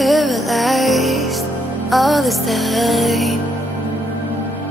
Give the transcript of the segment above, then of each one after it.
paralyzed all this time.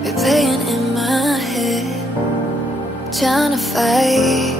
Replaying in my head, trying to fight,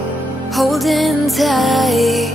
holding tight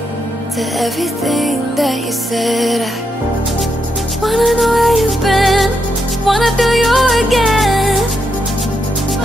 to everything that you said. I wanna know where you've been, wanna feel you again.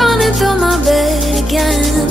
Running through my bed again.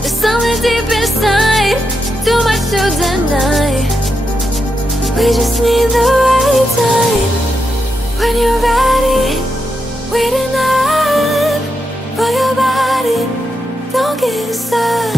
There's something deep inside, too much to deny. We just need the right time. When you're ready Waiting up For your body. Don't get stuck.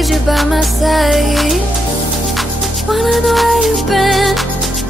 need you by my side. Wanna know where you've been,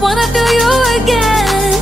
wanna feel you again.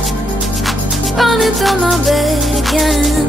Running through my bed again.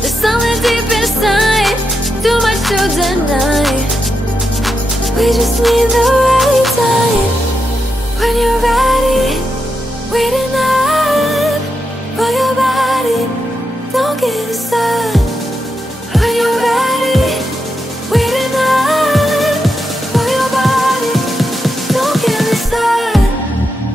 There's something deep inside, too much to deny. We just need the right time.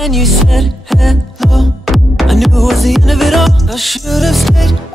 And you said hello. I knew it was the end of it all. I should have stayed.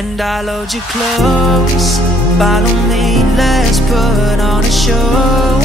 and I'll hold you close. Follow me, let's put on a show.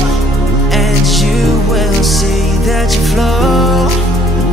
And you will see that you flow.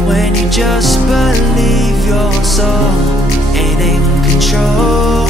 When you just believe your soul. Ain't in control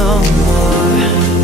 no more.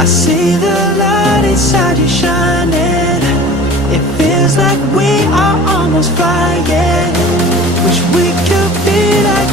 I see the light inside you shining. It feels like we are almost flying. Which we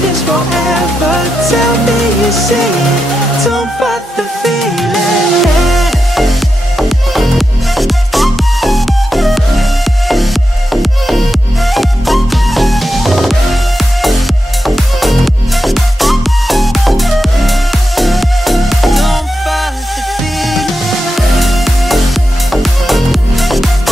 this forever. Tell me you see it. Don't.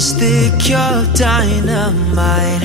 Stick thick, you're dynamite?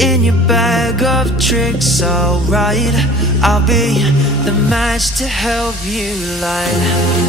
In your bag of tricks, alright. I'll be the match to help you light.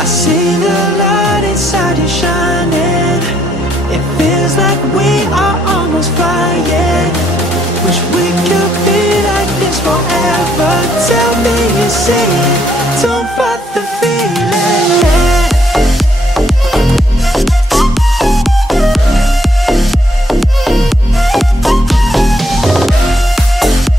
I see the light inside you shining. It feels like we are almost flying. Wish we could be like this forever. Tell me you see it.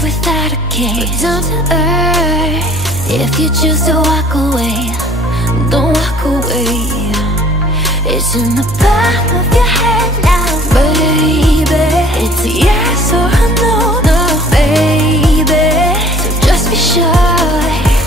live without a kiss Down to earth. If you choose to walk away Don't walk away. It's in the palm of your hand now Baby. It's a yes or a no No baby. So just be sure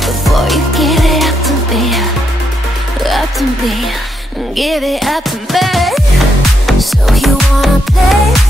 Before you give it up to me. Up to me. Give it up to me. So you wanna play?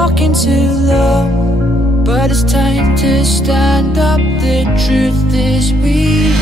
walking too low But it's time to stand up. The truth is we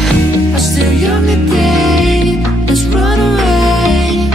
are still young today Let's run away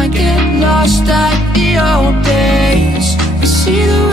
I get lost at the old days. We see the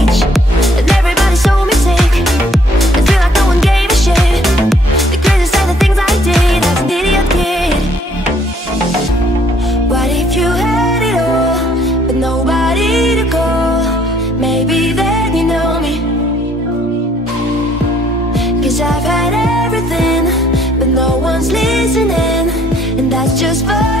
no one's listening, and that's just fine.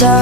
Sun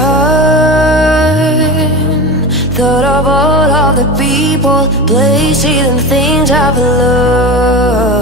Thought of all of the people, places and things I've loved.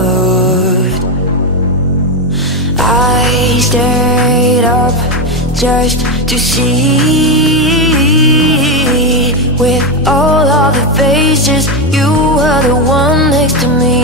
I stayed up just to see With all of the faces, you were the one next to me.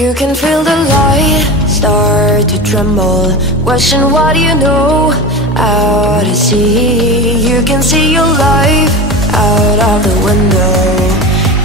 You can feel the light start to tremble Question what do you know? Out to sea You can see your life out of the window.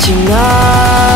Tonight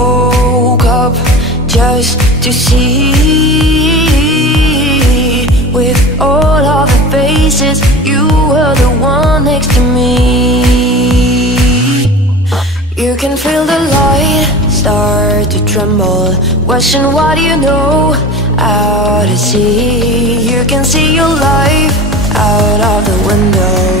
What do you know? Out to sea You can see your life out of the window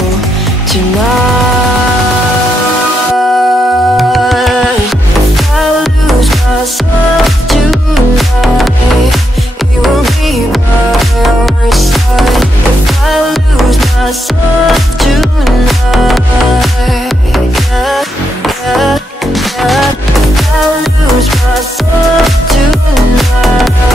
tonight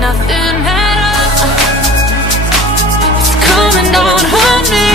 nothing at all. It's coming down on me.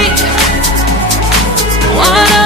Wanna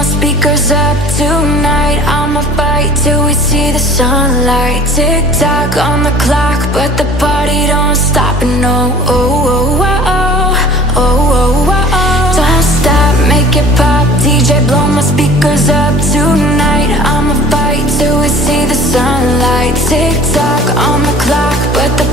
my speakers up tonight. I'ma fight till we see the sunlight. Tick tock on the clock But the party don't stop No, oh, oh, oh, oh, oh, oh, oh. Don't stop, make it pop. DJ, blow my speakers up tonight. I'ma fight till we see the sunlight. Tick tock on the clock But the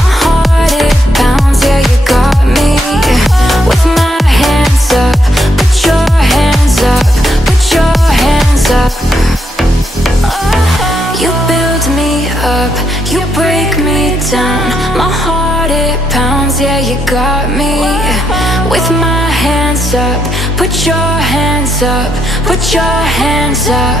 up, put your hands up, put your hands up.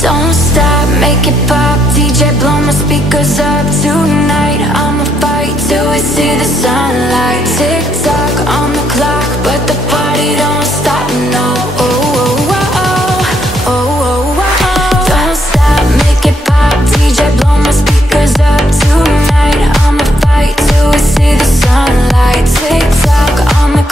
Don't stop, make it pop, DJ blow my speakers up tonight. I'ma fight till we see the sunlight. Tick tock on the clock, but the party don't stop, no. Oh, oh, oh, oh, oh, oh, oh. Don't stop, make it pop, DJ blow my speakers up tonight. I'ma fight till we see the sunlight.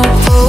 Oh.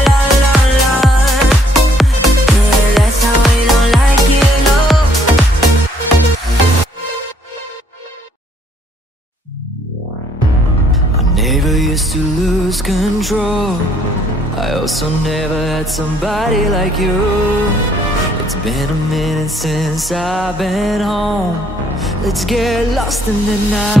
lost in the night.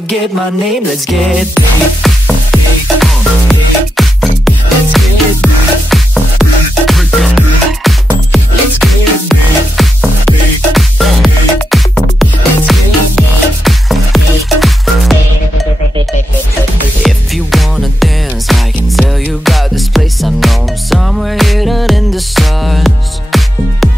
forget my name Let's get paid.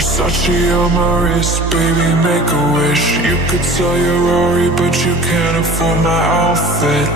Versace on my wrist, baby, make a wish. You could sell your Rory, but you can't afford my outfit.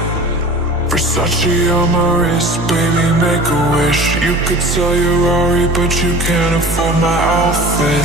Versace on my wrist, baby, make a wish. You could sell your Rory, but you can't afford my outfit.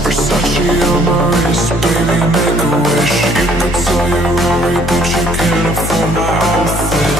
Versace on my wrist, baby, make a wish. You could sell your Rory, but you can't afford my outfit.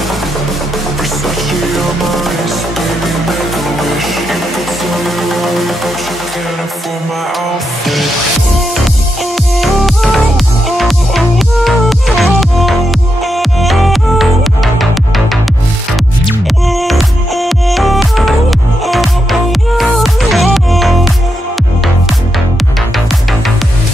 Versace on my wrist, baby, make a wish only one, but you can't afford my outfit.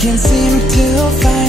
Can't seem to find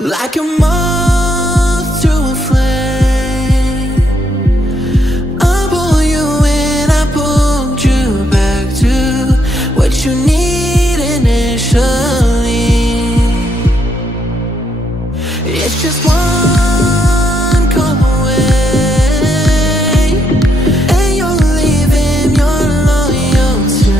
like a mom.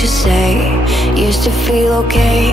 things you say used to feel okay.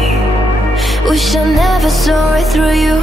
Wish I never saw it through you.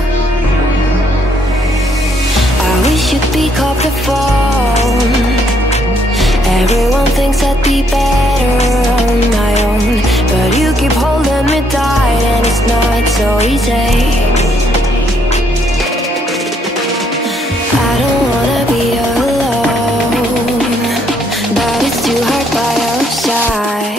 I wish you'd pick up the phone. Everyone thinks I'd be better.